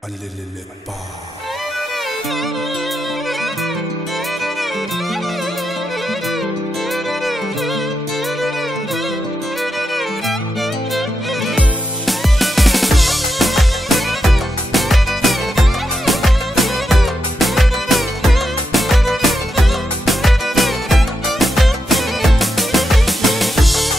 A little bit.